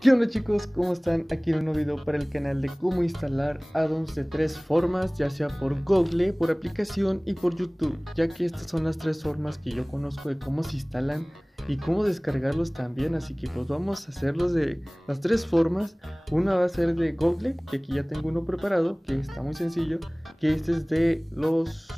¿Qué onda chicos? ¿Cómo están? Aquí en un nuevo video para el canal de cómo instalar addons de tres formas, ya sea por Google, por aplicación y por YouTube, ya que estas son las tres formas que yo conozco de cómo se instalan y cómo descargarlos también, así que pues vamos a hacerlos de las tres formas. Una va a ser de Google, que aquí ya tengo uno preparado, que está muy sencillo, que este es de los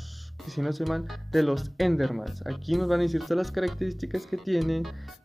si no se mal, de los Endermans. Aquí nos van a decir todas las características que tiene,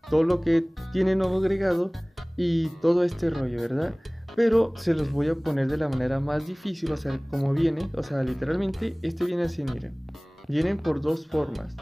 todo lo que tiene nuevo agregado y todo este rollo, ¿verdad? Pero se los voy a poner de la manera más difícil, o sea, como viene, o sea, literalmente este viene así, miren. Vienen por dos formas.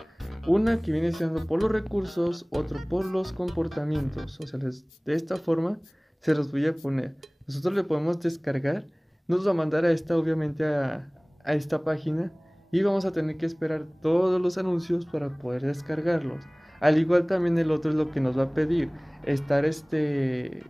Una que viene siendo por los recursos, otro por los comportamientos. O sea, de esta forma se los voy a poner. Nosotros le podemos descargar, nos va a mandar a esta, obviamente, a, a esta página y vamos a tener que esperar todos los anuncios para poder descargarlos. Al igual también el otro es lo que nos va a pedir, estar este,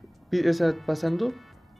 pasando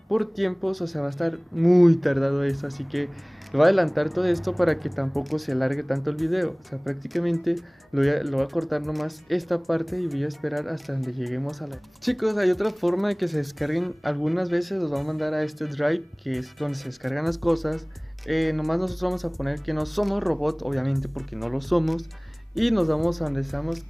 por tiempos, o sea, va a estar muy tardado eso, así que lo voy a adelantar todo esto para que tampoco se alargue tanto el video, o sea, prácticamente lo voy, a, cortar nomás esta parte y voy a esperar hasta donde lleguemos a la... Chicos, hay otra forma de que se descarguen, algunas veces los vamos a mandar a este drive, que es donde se descargan las cosas, eh, nomás nosotros vamos a poner que no somos robot, obviamente porque no lo somos, y nos vamos a donde estamos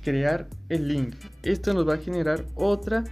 crear el link. Esto nos va a generar otra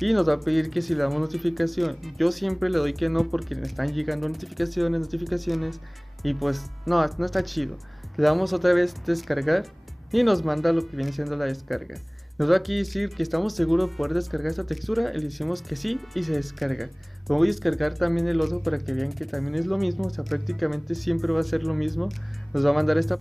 y nos va a pedir que si le damos notificación. Yo siempre le doy que no porque me están llegando notificaciones notificaciones y pues no no está chido. Le damos otra vez descargar y nos manda lo que viene siendo la descarga nos va aquí decir que estamos seguros de poder descargar esta textura le decimos que sí y se descarga. Voy a descargar también el otro para que vean que también es lo mismo o sea prácticamente siempre va a ser lo mismo. Nos va a mandar esta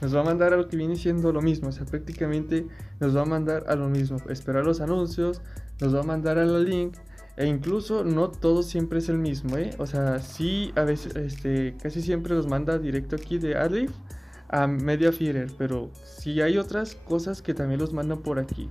nos va a mandar a lo que viene siendo lo mismo, o sea, prácticamente nos va a mandar a lo mismo, esperar los anuncios, nos va a mandar a la link, e incluso no todo siempre es el mismo, ¿eh? O sea, sí, a veces, este, casi siempre los manda directo aquí de Adlib a Media pero si hay otras cosas que también los mandan por aquí.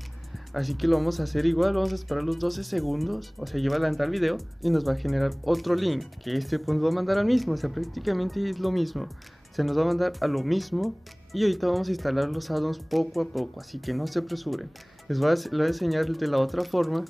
Así que lo vamos a hacer igual, vamos a esperar los 12 segundos, o sea, lleva a adelantar el video y nos va a generar otro link, que este pues va a mandar al mismo, o sea, prácticamente es lo mismo. Se nos va a mandar a lo mismo y ahorita vamos a instalar los addons poco a poco, así que no se apresuren. Les voy a, enseñar de la otra forma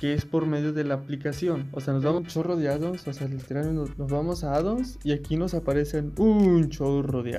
que es por medio de la aplicación. O sea, nos damos un chorro de addons, o sea, literalmente nos, vamos a addons y aquí nos aparecen un chorro de.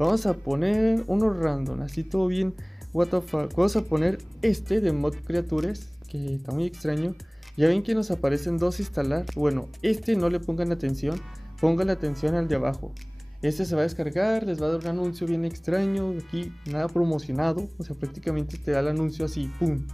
Vamos a poner uno random, así todo bien what the fuck. Vamos a poner este de mod creatures, que está muy extraño. Ya ven que nos aparecen dos instalar. Bueno, este no le pongan atención, pongan atención al de abajo. Este se va a descargar, les va a dar un anuncio bien extraño, aquí nada promocionado, o sea, prácticamente te da el anuncio así, pum.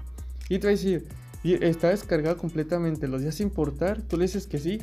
Y a decir, está descargado completamente, los días importar, tú le dices que sí.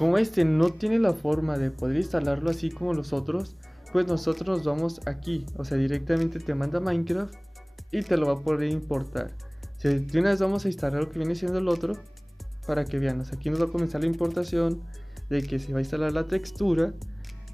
Como este no tiene la forma de poder instalarlo así como los otros, pues nosotros nos vamos aquí, o sea, directamente te manda Minecraft y te lo va a poder importar. Si de una vez vamos a instalar lo que viene siendo el otro, para que vean, aquí nos va a comenzar la importación de que se va a instalar la textura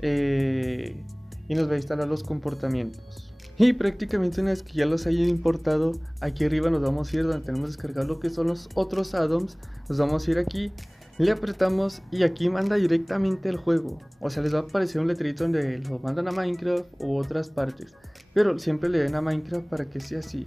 eh, y nos va a instalar los comportamientos. Y prácticamente una vez que ya los haya importado, aquí arriba nos vamos a ir donde tenemos descargado lo que son los otros addons. Nos vamos a ir aquí, le apretamos y aquí manda directamente el juego. O sea, les va a aparecer un letrito donde lo mandan a Minecraft u otras partes. Pero siempre le den a Minecraft para que sea así.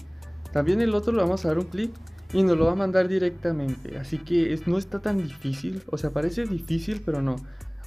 También el otro le vamos a dar un clic y nos lo va a mandar directamente. Así que no está tan difícil. O sea, parece difícil, pero no.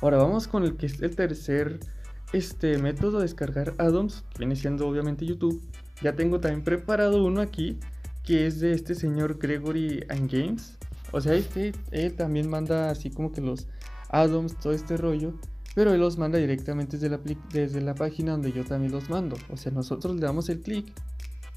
Ahora vamos con el que es el tercer este método de descargar addons, que viene siendo obviamente YouTube. Ya tengo también preparado uno aquí, que es de este señor Gregory and Games. O sea, este él también manda así como que los addons, todo este rollo, pero él los manda directamente desde la, desde la página donde yo también los mando. O sea, nosotros le damos el clic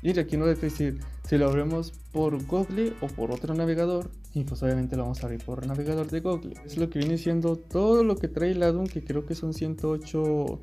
y aquí nos debe decir si lo abrimos por Google o por otro navegador. Y pues obviamente lo vamos a abrir por navegador de Google. Es lo que viene siendo todo lo que trae el addon, que creo que son 108.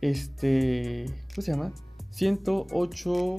Este. ¿Cómo se llama? 108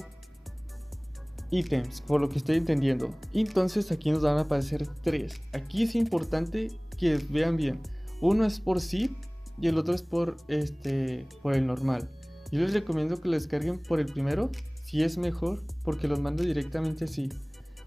ítems, por lo que estoy entendiendo. Entonces aquí nos van a aparecer tres. Aquí es importante que vean bien. Uno es por zip y el otro es por este por el normal. Yo les recomiendo que lo descarguen por el primero si es mejor porque los mando directamente así.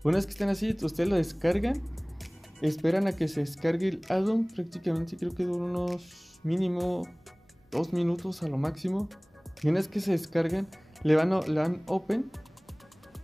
Una vez que estén así, ustedes lo descargan, esperan a que se descargue el addon, prácticamente creo que dura unos mínimo dos minutos a lo máximo. Y una vez que se descargan, le, van, le dan open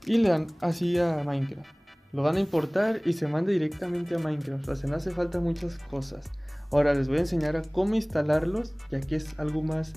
y le dan así a Minecraft. lo van a importar y se manda directamente a Minecraft. No hace falta muchas cosas. Ahora les voy a enseñar a cómo instalarlos, ya que es algo más,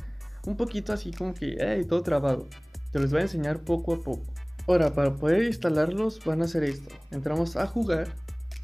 un poquito así como que, hey, todo trabado. Te los voy a enseñar poco a poco. Ahora, para poder instalarlos van a hacer esto. Entramos a jugar,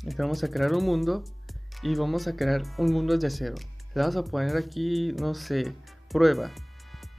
entramos a crear un mundo y vamos a crear un mundo desde cero. Le vamos a poner aquí, no sé, prueba.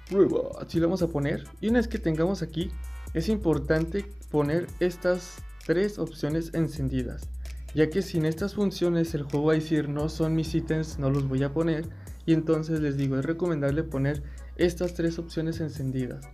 Prueba, así le vamos a poner. Y una vez que tengamos aquí, es importante poner estas tres opciones encendidas, ya que sin estas funciones el juego va a decir no son mis ítems, no los voy a poner, y entonces les digo es recomendable poner estas tres opciones encendidas.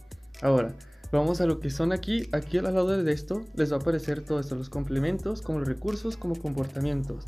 Ahora, vamos a lo que son aquí, aquí al lado de esto les va a aparecer todo esto, los complementos, como los recursos, como comportamientos.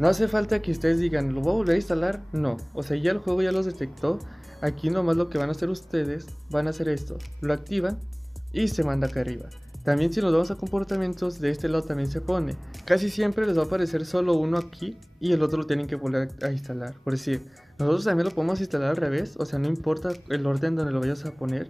No hace falta que ustedes digan, ¿lo voy a volver a instalar? No, o sea, ya el juego ya los detectó. Aquí nomás lo que van a hacer ustedes, van a hacer esto, lo activan y se manda acá arriba. También si nos vamos a comportamientos, de este lado también se pone. Casi siempre les va a aparecer solo uno aquí y el otro lo tienen que volver a instalar. Por decir, nosotros también lo podemos instalar al revés, o sea, no importa el orden donde lo vayas a poner.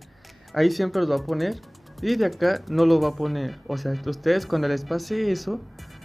Ahí siempre lo va a poner y de acá no lo va a poner. O sea, ustedes cuando les pase eso,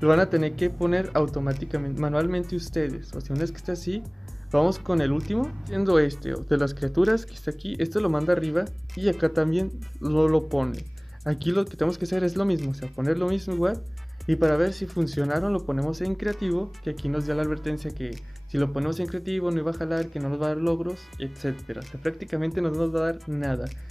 lo van a tener que poner automáticamente, manualmente ustedes. O sea, una vez que esté así, vamos con el último, siendo este, de las criaturas que está aquí. Este lo manda arriba y acá también lo, lo pone. Aquí lo que tenemos que hacer es lo mismo, o sea, poner lo mismo igual. Y para ver si funcionaron lo ponemos en creativo, que aquí nos da la advertencia que si lo ponemos en creativo no iba a jalar, que no nos va a dar logros, etc. O sea, prácticamente no nos va a dar nada.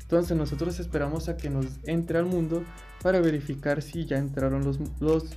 Entonces nosotros esperamos a que nos entre al mundo para verificar si ya entraron los, los,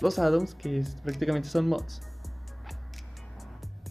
los addons, que prácticamente son mods.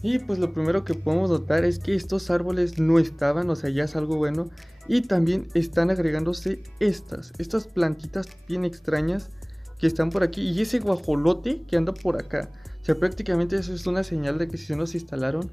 Y pues lo primero que podemos notar es que estos árboles no estaban, o sea, ya es algo bueno. Y también están agregándose estas, estas plantitas bien extrañas que están por aquí. Y ese guajolote que anda por acá. O sea, prácticamente eso es una señal de que si se instalaron.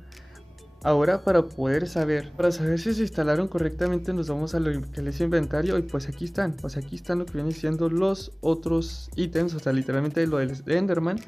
Ahora para poder saber, para saber si se instalaron correctamente nos vamos a lo que les inventario y pues aquí están, aquí están lo que vienen siendo los otros ítems, o sea literalmente lo del Enderman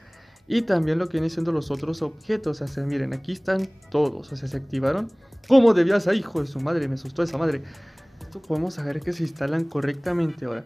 y también lo que vienen siendo los otros objetos, o sea miren aquí están todos, o sea se activaron como debía ser, hijo de su madre, me asustó esa madre esto podemos saber que se instalan correctamente ahora.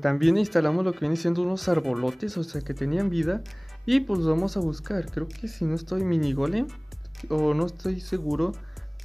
también instalamos lo que viene siendo unos arbolotes, o sea que tenían vida. Y pues vamos a buscar. Creo que si no estoy mini golem, o no estoy seguro,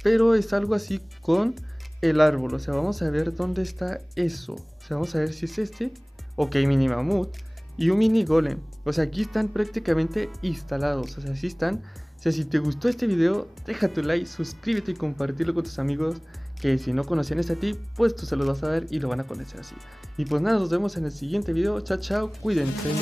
pero es algo así con el árbol. O sea, vamos a ver dónde está eso. O sea, vamos a ver si es este. Ok, mini mamut y un mini golem. O sea, aquí están prácticamente instalados. O sea, así están. O sea, si te gustó este video, deja tu like, suscríbete y compartirlo con tus amigos. Que si no conocían este tip, pues tú se los vas a ver y lo van a conocer así. Y pues nada, nos vemos en el siguiente video. Chao, chao, cuídense.